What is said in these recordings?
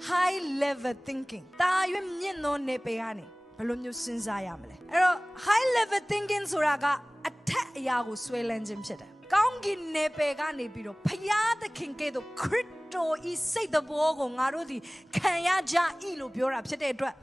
high level thinking တာရွေးမြင့်သောနေပေကနေဘယ်လိုမျိုးစဉ်းစားရမလဲအဲ့တော့ high level thinking ဆိုတာကအထက်အရာကိုဆွဲလန်းခြင်းဖြစ်တယ်ကောင်းကင်နေပေကနေပြီးတော့ဖယားသခင်ကဲ့သို့ခရစ်တော်ဤစိတ်တဘောကိုငါတို့ဒီခံရကြဤလို့ပြောတာဖြစ်တဲ့အတွက်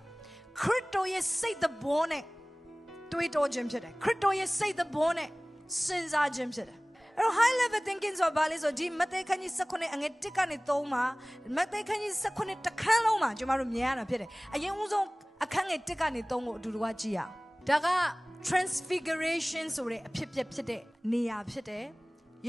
ခရစ်တော်ရဲ့စိတ်တဘောနဲ့တွေးတောခြင်းဖြစ်တယ်ခရစ်တော်ရဲ့စိတ်တဘောနဲ့စဉ်းစားခြင်းဖြစ်တယ် အဲ့တော့ high level thinking ဆိုတာဘာလဲဆိုဒီမဿဲခန်းကြီး16အငယ်1ကနေ3မှာမဿဲခန်းကြီး16တခန်းလုံးမှာကျွန်တော်တို့မြင်ရတာဖြစ်တယ်အရင်ဦးဆုံးအခန်းငယ်1ကနေ3ကိုအတူတူကကြည့်ရအောင်ဒါက transfiguration ဆိုတဲ့အဖြစ်အပျက်ဖြစ်တဲ့နေရာဖြစ်တယ်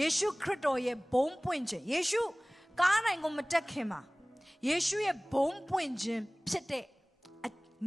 ယေရှုခရစ်တော်ရဲ့ဘုံပွင့်ခြင်းယေရှုကားနိုင်ကိုမတက်ခင်မှာယေရှုရဲ့ဘုံပွင့်ခြင်းဖြစ်တဲ့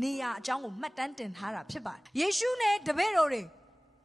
နေရာအကြောင်းကိုမှတ်တမ်းတင်ထားတာဖြစ်ပါတယ်ယေရှုနဲ့တပည့်တော်တွေ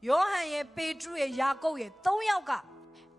ယောဟန်ရဲ့ပေတရုရဲ့ယာကုပ်ရဲ့၃ယောက်က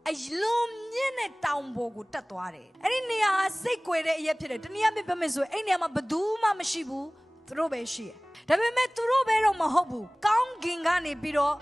အလုံးမြင့်တဲ့တောင်ပေါ်ကိုတက်သွားတယ်အဲ့ဒီနေရာဟာစိတ်ကြွယ်တဲ့အရက်ဖြစ်တယ်တနည်းအားဖြင့်ပြောမယ်ဆိုရင်အဲ့နေရာမှာဘယ်သူမှမရှိဘူးသူတို့ပဲရှိတယ်ဒါပေမဲ့သူတို့ပဲတော့မဟုတ်ဘူးကောင်းကင်ကနေပြီးတော့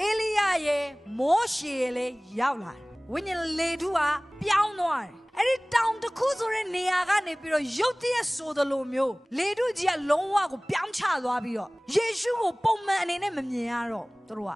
အေလိယရဲ့မောရှေရဲ့လည်းရောက်လာတယ်ဝိညာဉ်လေထုကပြောင်းသွားတယ်အဲ့ဒီတောင်တစ်ခုဆိုတဲ့နေရာ ကနေပြီးတော့ရုတ်တရက်ဆိုသလိုမျိုးလေထုကြီးကလုံးဝကိုပြောင်းချသွားပြီးတော့ယေရှုကိုပုံမှန်အနေနဲ့မမြင်ရတော့သူတို့က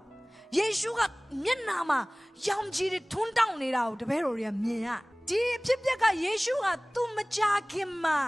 ယေရှုကမျက်နာမှာရောင်ကြီးတွေထွန်းတောက်နေတာကိုတပည့်တော်တွေကမြင်ရဒီအဖြစ်အပျက်ကယေရှုကသူ့မကြခင်မှာ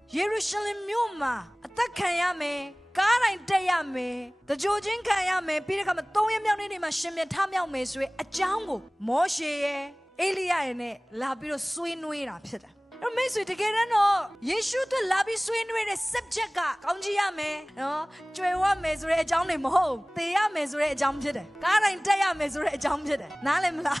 ယေရုရှလင်မြို့မှာအသက်ခံရမယ်ကားတိုင်းတက်ရမယ်တကြိုချင်းခံရမယ်ပြီးတဲ့အခါမှာသုံးရက်မြောက်နေ့နေ့မှာရှင်မြတ်ထမြောက်မယ်ဆိုရင်အကြောင်းကိုမောရှေရဲ့အေလိယရဲ့နဲ့လာပြီးတော့ဆွေးနွေးတာဖြစ်တယ် အဲ့မိတ်ဆွေတကယ်တမ်းတော့ယေရှုတို့လာပြီးဆွေးနွေးတဲ့ subject ကကောင်းကြီးရမယ်နော်ကြွယ်ဝမယ်ဆိုတဲ့အကြောင်းတွေမဟုတ်သေရမယ်ဆိုတဲ့အကြောင်းဖြစ်တယ်ကားတိုင်းတက်ရမယ်ဆိုတဲ့အကြောင်းဖြစ်တယ်နားလည်မလား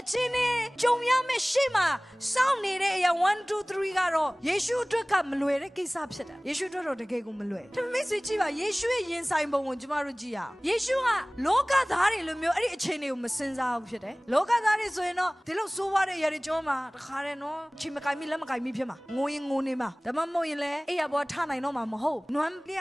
အချင်းနဲ့ကြုံရမယ်ရှေ့မှာစောင့်နေတဲ့အရာ1 2 3ကတော့ယေရှုအတွက်ကမလွယ်တဲ့ကိစ္စဖြစ်တယ်ယေရှုအတွက်တော့တကယ်ကိုမလွယ်ဒါပေမဲ့မိတ်ဆွေကြည့်ပါယေရှုရဲ့ရင်ဆိုင်ပုံကိုကျမတို့ကြည့်ရအောင်ယေရှုကလောကသားတွေလိုမျိုးအဲ့ဒီအခြေအနေကိုမစင်စားဘူးဖြစ်တယ်လောကသားတွေဆိုရင်တော့ဒီလိုစိုးွားတဲ့အရာတွေကျောင်းမှာတခါတည်းနော်ချိန်မကင်မိလက်မကင်မိဖြစ်မှာငိုရင်ငိုနေမှာဒါမှမဟုတ်ရင်လည်းအဲ့ရဘောထနိုင်တော့မှာမဟုတ်နွမ်းပြ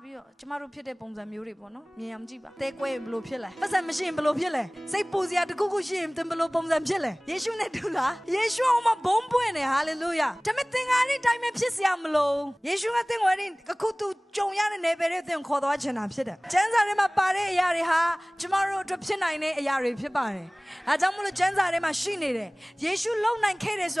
ပြီးတော့ကျမတို့ဖြစ်တဲ့ပုံစံမျိုးတွေပေါ့နော်မြင်အောင်ကြည့်ပါတဲကွဲရင်ဘလို့ဖြစ်လဲပတ်စံမရှိရင်ဘလို့ဖြစ်လဲစိတ်ပူစရာတခုခုရှိရင်တင်ဘလို့ပုံစံဖြစ်လဲယေရှုနဲ့တူလားယေရှုအောင်မဘုံပွင့်နေဟာလေလုယာဒါပေမဲ့သင်္ကားလေးတိုင်းပဲဖြစ်စရာမလိုယေရှုကသင်ကိုအဲ့ဒီအခုသူကြုံရတဲ့နေပယ်တဲ့သင်ခေါ်သွားချင်တာဖြစ်တယ်ကျမ်းစာထဲမှာပါတဲ့အရာတွေဟာကျမတို့အတွက်ဖြစ်နိုင်တဲ့အရာတွေဖြစ်ပါတယ်အဲကြောင့်မလို့ကျမ်းစာထဲမှာရှိနေတယ်ယေရှုလုံနိုင်ခဲ့တယ်ဆို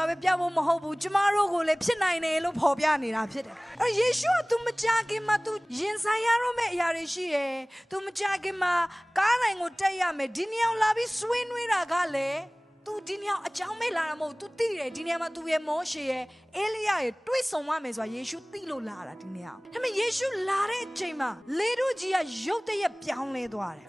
တာပဲပြဖို့မဟုတ်ဘူးကျမတို့ကိုလည်းဖြစ်နိုင်တယ်လို့ဖော်ပြနေတာဖြစ်တယ်အဲယေရှုကသူမကြခင်မှာသူရင်ဆိုင်ရတော့မယ့်အရာတွေရှိရယ်သူမကြခင်မှာကားနိုင်ကိုတက်ရမယ်ဒီနေရာလာပြီးဆွေးနွေးတာကလည်း तू ဒီနေရာအကြောင်းမေးလာတာမဟုတ် तू သိတယ်ဒီနေရာမှာ तू ရဲ့မောရှေရဲ့အေလိယရဲ့တွေးဆုံရမယ်ဆိုတာယေရှုသိလို့လာတာဒီနေရာဒါပေမဲ့ယေရှုလာတဲ့အချိန်မှာလေတို့ကြီးကရုတ်တရက်ပြောင်းလဲသွားတယ်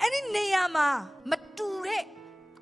အဲ့ဒီနေရာမှာမတူတဲ့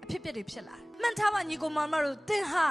အဖြစ်အပျက်တွေဖြစ်လာတယ်မှန်ထားပါညီကောင်မတို့သင်ဟာ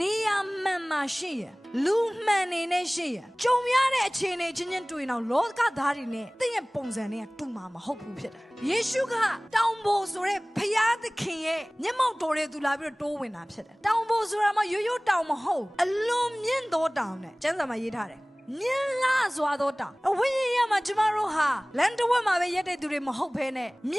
နေရာမှန်မှရှိရလူမှန်နေနဲ့ရှိရကြုံရတဲ့အခြေအနေချင်းချင်းတွေ့နေအောင်လောကသားတွေနဲ့သင်ရဲ့ပုံစံတွေကတူမှာမဟုတ်ဘူးဖြစ်တယ်ယေရှုကတောင်ပေါ်ဆိုတဲ့ဖျားသခင်ရဲ့မျက်မှောက်တော်တွေသူလာပြီးတော့တိုးဝင်တာဖြစ်တယ်တောင်ပေါ်ဆိုတာမှရိုးရိုးတောင်မဟုတ်အလွန်မြင့်သောတောင်နဲ့ကျမ်းစာမှာရေးထားတယ် မြင်းလာစွာသောတောင်အဝိညာဉ်ရမှာကျမတို့ဟာလန်တဝက်မှာပဲရက်တဲ့သူတွေမဟုတ်ဘဲနဲ့မြ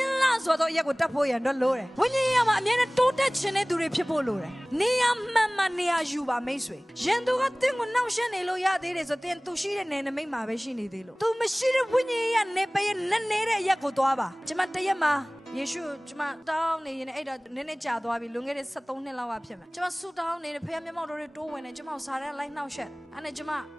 င်းလာစွာသောရက်ကိုတတ်ဖို့ရန်တော့လိုတယ်ဝိညာဉ်ရမှာအမြဲတမ်းတိုးတက်ခြင်းတဲ့သူတွေဖြစ်ဖို့လိုတယ်နေရာမှန်မှန်နေရာယူပါမိတ်ဆွေရန်သူကတင့်ကိုနှောက်ယှက်နေလို့ရသေးတယ်ဆိုတင်သူရှိတဲ့နယ်နိမိတ်မှာပဲရှိနေသေးလို့သူမရှိတဲ့ဝိညာဉ်ရနေပရဲ့နဲ့နေတဲ့ရက်ကိုသွားပါကျမတရက်မှာ ယေရှုကျမတောင်းနေရင်အဲ့ဒါနည်းနည်းကြာသွားပြီလွန်ခဲ့တဲ့73နှစ်လောက်ကဖြစ်မှာကျမဆူတောင်းနေတယ်ဖခင်မျက်မှောက်တော်တွေတိုးဝင်နေကျမကိုစားတဲ့လိုက်နှောက်ရှက်အဲ့နဲ့ကျမ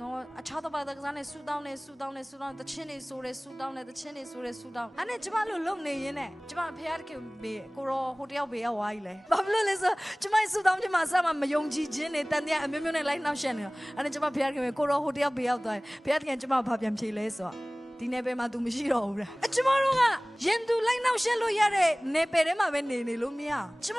နော်အခြားသောဘာသာကစားနေဆူတောင်းနေဆူတောင်းနေဆူတောင်းတချင်းနေဆိုရဲဆူတောင်းနေတချင်းနေဆိုရဲဆူတောင်းအဲ့နဲ့ကျမလို့လုံနေရင်နဲ့ကျမဖခင်တခင်ဘေးကိုရောဟိုတယောက်ဘေးရောက်သွားပြီလေဘာဖြစ်လို့လဲဆိုကျမဆူတောင်းကျမဆက်မမယုံကြည်ခြင်းနဲ့တန်တရားအမျိုးမျိုးနဲ့လိုက်နှောက်ရှက်နေတော့အဲ့နဲ့ကျမဖခင်တခင်ဘေးကိုရောဟိုတယောက်ဘေးရောက်သွားတယ်ဖခင်တခင်ကျမဘာပြန်ဖြေလဲဆိုတော့ ဒီနယ်ပယ်မှာ तू မရှိတော့ဘူးတဲ့အကျမတို့ကရင်သူလိုက်နောက်ရှက်လို့ရတဲ့နယ်ပယ်ထဲမှာပဲနေနေလို့မရကျမ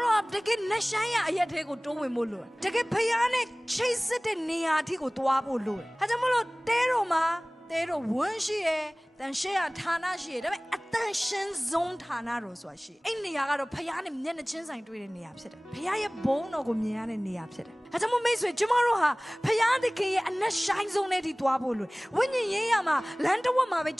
တို့ကတကယ်နှဆိုင်ရအရက်သေးကိုတိုးဝင်ဖို့လိုတယ်တကယ်ဖျားနဲ့ချိတ်စစ်တဲ့နေရာအထိကိုတွားဖို့လိုတယ်အဲကြောင့်မလို့တဲတော်မှာတဲတော်ဝန်းရှိရယ်တန်ရှေ့ရဌာနရှိရယ်ဒါပေမဲ့အတန်ရှင်းဆုံးဌာနတော်ဆိုတာရှိအဲ့နေရာကတော့ဖျားနဲ့မျက်နှာချင်းဆိုင်တွေ့တဲ့နေရာဖြစ်တယ်ဖျားရဲ့ဘုံတော်ကိုမြင်ရတဲ့နေရာဖြစ်တယ် အဲကြောင့်မိတ်ဆွေကျမတို့ဟာဖျားသခင်ရဲ့အနက်ဆိုင်ဆုံးနဲ့ဒီတွားဖို့လိုဝိညာဉ်ရေးရမှာလမ်းတစ်ဝက်မှာပဲ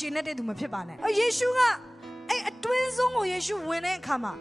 ကျင့်တဲ့သူမဖြစ်ပါနဲ့ယေရှုကအဲ့အတွင်းဆုံးကိုယေရှုဝင်တဲ့အခါမှာ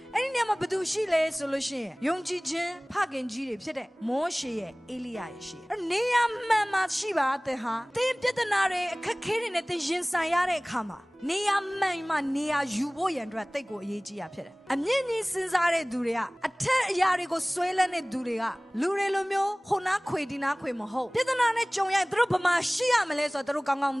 အဲ့ဒီနေရာမှာဘယ်သူရှိလဲဆိုလို့ရှိရင်ယုံကြည်ခြင်းဖခင်ကြီးတွေဖြစ်တဲ့မောရှေရဲ့အေလိယရဲ့ရှိတယ်အဲ့နေရာမှန်မှာရှိပါတဲ့ဟာတင်းပြဿနာတွေအခက်အခဲတွေနဲ့တင်းရင်ဆိုင်ရတဲ့အခါမှာ နေရာမှန်မှာနေရာယူဖို့ရန်အတွက်တိတ်ကိုအရေးကြီးရဖြစ်တယ်အမြင့်ကြီးစဉ်းစားတဲ့သူတွေကအထက်အရာတွေကိုဆွဲလန်းတဲ့သူတွေကလူတွေလိုမျိုးဟိုနာခွေဒီနာခွေမဟုတ်ပြဿနာနဲ့ကြုံရရင်သူတို့ဘာမှရှိရမလဲဆိုတော့သူတို့ကောင်းကောင်း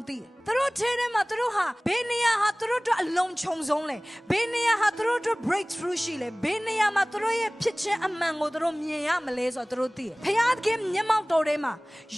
သိတယ်သူတို့ထဲထဲမှာသူတို့ဟာဘယ်နေရာဟာသူတို့အတွက်အလုံးခြုံဆုံးလဲဘယ်နေရာဟာသူတို့အတွက် breakthrough ရှိလဲဘယ်နေရာမှာသူတို့ရဲ့ဖြစ်ခြင်းအမှန်ကိုသူတို့မြင်ရမလဲဆိုတော့သူတို့သိတယ်ဖခင်ကမျက်မှောက်တော်ထဲမှာ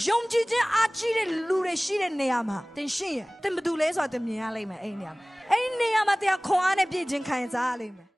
ယုံကြည်ခြင်းအားကြီးတဲ့လူတွေရှိတဲ့နေရာမှာသင်ရှင်းရင်သင်ဘယ်သူလဲဆိုတော့သင်မြင်ရလိမ့်မယ်အဲ့ဒီနေရာမှာအဲ့ဒီနေရာမှာတရားခွန်အားနဲ့ပြည့်ခြင်းခံစားရလိမ့်မယ်